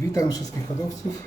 Witam wszystkich hodowców.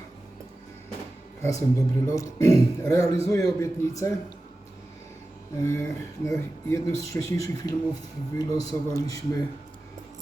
Hasłem Dobry Lot. Realizuję obietnicę. E, Na jednym z wcześniejszych filmów wylosowaliśmy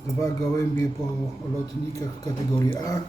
dwa gołębie po lotnikach w kategorii A.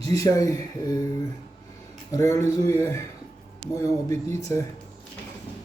Dzisiaj e, realizuję moją obietnicę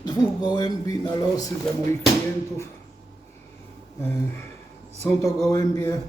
dwóch gołębi na losy dla moich klientów. E, Są to gołębie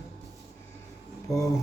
po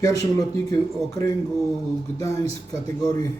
pierwszym lotniku okręgu Gdańsk w kategorii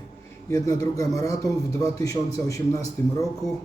1-2 maraton w 2018 roku.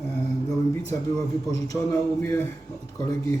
E, Gołębica była wypożyczona u mnie od kolegi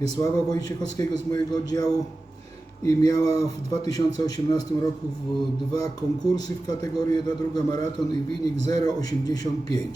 Wiesława Wojciechowskiego z mojego oddziału i miała w 2018 roku dwa konkursy w kategorii 1-2 maraton i wynik 0,85.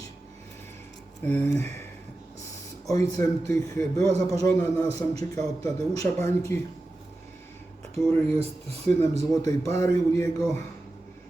E, ojcem tych była zaparzona na samczyka od Tadeusza Bańki, który jest synem złotej pary u niego.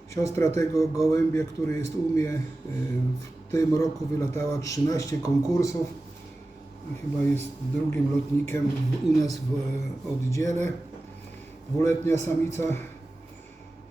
Siostra tego gołębia, który jest u mnie, y, w tym roku wylatała 13 konkursów. Chyba jest drugim lotnikiem u nas w oddziale. Dwuletnia samica.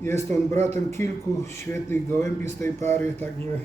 Jest on bratem kilku świetnych gołębi z tej pary, także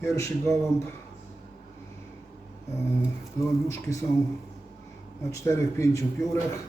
pierwszy gołąb E, Gołębiuszki są na czterech, pięciu piórach.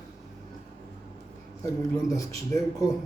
Tak wygląda skrzydełko.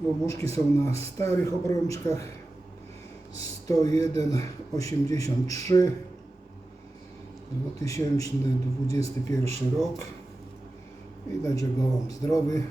Gołąbuszki są na starych obrączkach. 101,83 2021 rok. Widać, że gołąb zdrowy.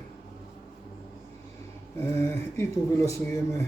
E, I tu wylosujemy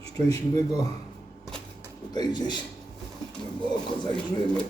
szczęśliwego Tutaj gdzieś głęboko zajrzymy.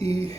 I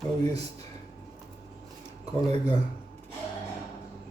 to jest kolega.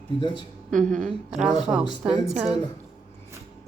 Widać? Mhm. Rafał Stencel.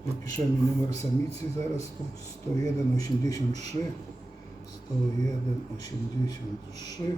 Wypiszemy numer samicy zaraz tu 10183 10183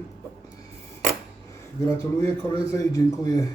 Gratuluję koledze i dziękuję,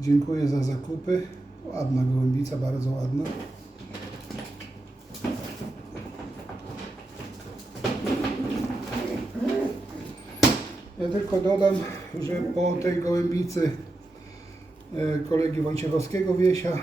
dziękuję za zakupy. Ładna gołębica, bardzo ładna. Ja tylko dodam, że po tej gołębicy e, kolegi Wojciechowskiego Wiesia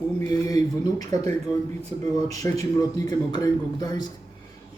u mnie jej wnuczka tej gołębicy była trzecim lotnikiem okręgu Gdańsk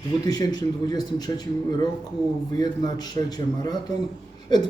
w 2023 roku w 1 trzecia maraton,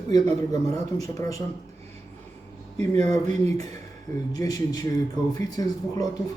jedna druga maraton, przepraszam. I miała wynik e, 10 koeficjent z dwóch lotów.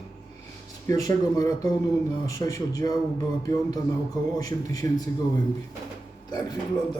Z pierwszego maratonu na 6 oddziałów była piąta na około 8 tysięcy gołębi. Tak wygląda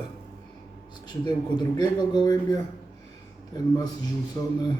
skrzydełko drugiego gołębia. Ten ma zrzucone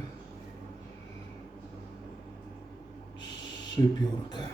trzy piórka.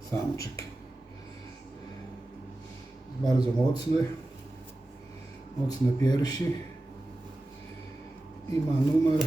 Samczyk. Bardzo mocny. Mocne piersi. I ma numer,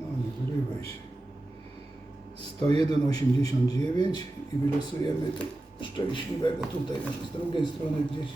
no nie wyrywaj się, 101,89 i wylosujemy tu szczęśliwego tutaj, może z drugiej strony gdzieś.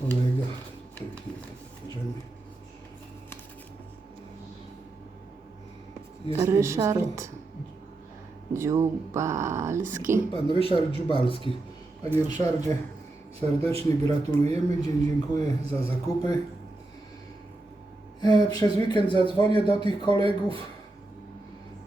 kolega. Jest to Ryszard Dziubalski. Pan Ryszard Dziubalski. Panie Ryszardzie, serdecznie gratulujemy. Dzień dziękuję za zakupy. E, Przez weekend zadzwonię do tych kolegów.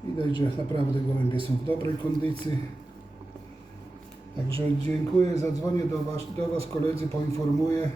Widać, że naprawdę gołębie są w dobrej kondycji. Także dziękuję, zadzwonię do was, do was koledzy, poinformuję.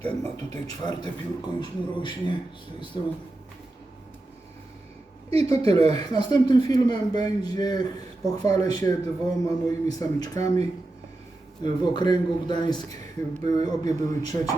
Ten ma tutaj czwarte piórko, już mu rośnie z tej strony. I to tyle. Następnym filmem będzie, pochwalę się dwoma moimi samiczkami w okręgu Gdańsk. Były, obie były trzecie,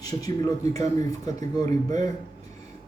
trzecimi lotnikami w kategorii B.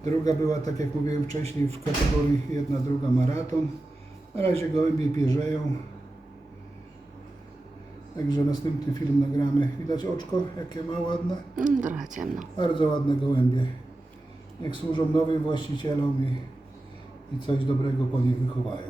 Druga była, tak jak mówiłem wcześniej, w kategorii jedna, druga maraton. Na razie gołębie pierzeją. Także następny film nagramy. Widać oczko, jakie ma ładne? Mm, Trochę ciemno. Bardzo ładne gołębie. Niech służą nowym właścicielom i, i coś dobrego po nich wychowają.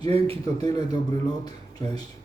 Dzięki, to tyle, dobry lot, cześć.